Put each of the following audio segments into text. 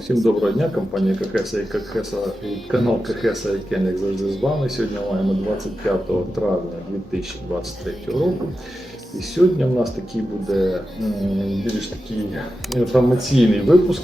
Всім доброго дня, компанія КХС і КХС і канал КХС Кен, як завжди з вами. Сьогодні маємо 25 травня 2023 року. І сьогодні в нас такий буде більш такий інформаційний випуск,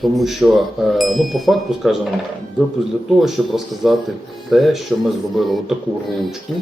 тому що е, ну, по факту, скажімо, випуск для того, щоб розказати те, що ми зробили отаку ручку.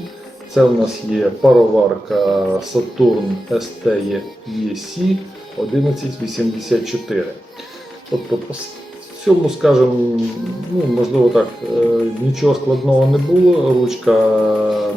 Це у нас є пароварка Saturn ST EC 1184. Тобто, по цьому, скажімо, ну, можливо так, е, нічого складного не було. Ручка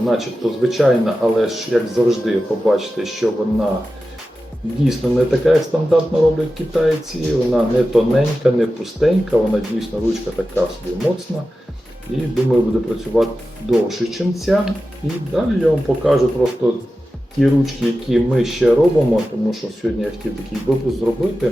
начебто звичайна, але ж, як завжди, побачите, що вона дійсно не така, як стандартно роблять китайці. Вона не тоненька, не пустенька, вона дійсно ручка така собі моцна. І думаю, буде працювати довше, ніж ця. І далі я вам покажу просто ті ручки, які ми ще робимо, тому що сьогодні я хотів такий випуск зробити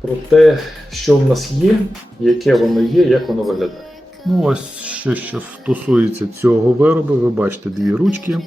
про те, що в нас є, яке воно є, як воно виглядає. Ну, ось що, що стосується цього виробу, ви бачите дві ручки.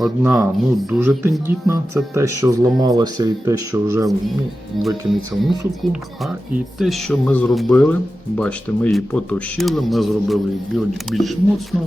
Одна ну, дуже тендітна, це те, що зламалося, і те, що вже ну, викинеться в мусорку. А і те, що ми зробили, бачите, ми її потовщили, ми зробили її біль- більш моцною.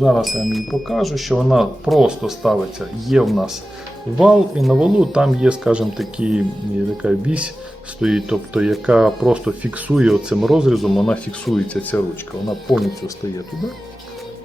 Зараз я вам її покажу, що вона просто ставиться. Є в нас вал, і на валу там є, скажімо, такі, така вісь стоїть, тобто яка просто фіксує оцим розрізом, вона фіксується ця ручка. Вона повністю стає туди,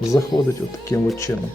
заходить от таким от чином.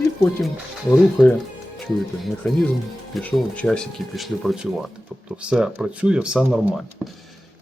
І потім рухає, чуєте, механізм, пішов, часики пішли працювати. Тобто все працює, все нормально.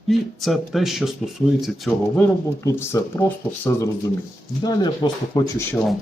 І це те, що стосується цього виробу. Тут все просто, все зрозуміло. Далі я просто хочу ще вам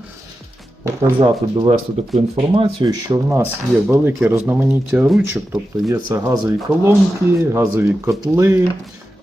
показати, довести таку інформацію, що в нас є велике різноманіття ручок, тобто є це газові колонки, газові котли,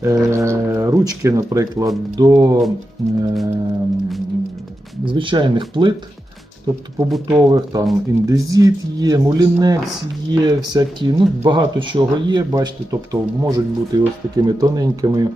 е, ручки, наприклад, до е, звичайних плит. Тобто побутових, там індезіт є, мулінекс є, всякі, ну багато чого є, бачите, тобто можуть бути ось такими тоненькими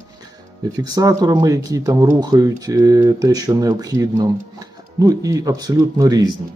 фіксаторами, які там рухають е, те, що необхідно. Ну і абсолютно різні.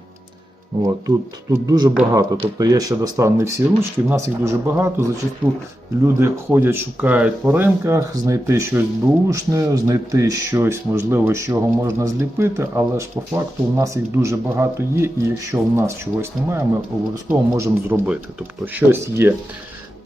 От, тут, тут дуже багато. Тобто я ще достав не всі ручки, в нас їх дуже багато. Зачасту люди ходять, шукають по ринках, знайти щось бушне, знайти щось, можливо, з чого можна зліпити, але ж по факту в нас їх дуже багато є, і якщо в нас чогось немає, ми обов'язково можемо зробити. Тобто щось є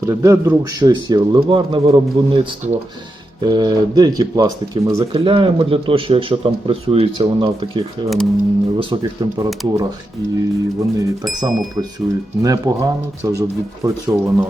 3D-друк, щось є ливарне виробництво. Е, Деякі пластики ми закаляємо для того, що якщо там працюється вона в таких ем, високих температурах, і вони так само працюють непогано, це вже відпрацьовано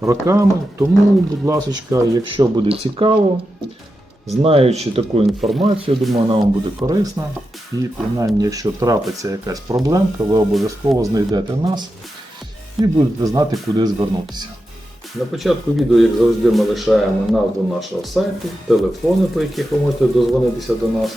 роками. Тому, будь ласка, якщо буде цікаво, знаючи таку інформацію, думаю, вона вам буде корисна. І принаймні, якщо трапиться якась проблемка, ви обов'язково знайдете нас і будете знати, куди звернутися. На початку відео, як завжди, ми лишаємо назву нашого сайту, телефони, по яких ви можете дозвонитися до нас,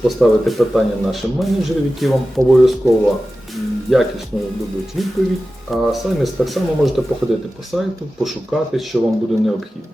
поставити питання нашим менеджерам, які вам обов'язково якісно дадуть відповідь. А самі так само можете походити по сайту, пошукати, що вам буде необхідно.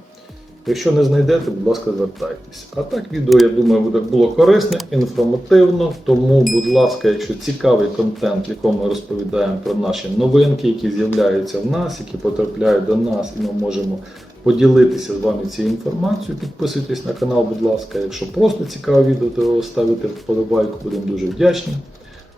Якщо не знайдете, будь ласка, звертайтесь. А так, відео, я думаю, буде було корисне, інформативно. Тому, будь ласка, якщо цікавий контент, в якому ми розповідаємо про наші новинки, які з'являються в нас, які потрапляють до нас, і ми можемо поділитися з вами цією інформацією, підписуйтесь на канал, будь ласка. Якщо просто цікаве відео, то ставите вподобайку, будемо дуже вдячні.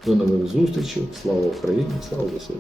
До нових зустрічей. Слава Україні! Слава ЗСУ!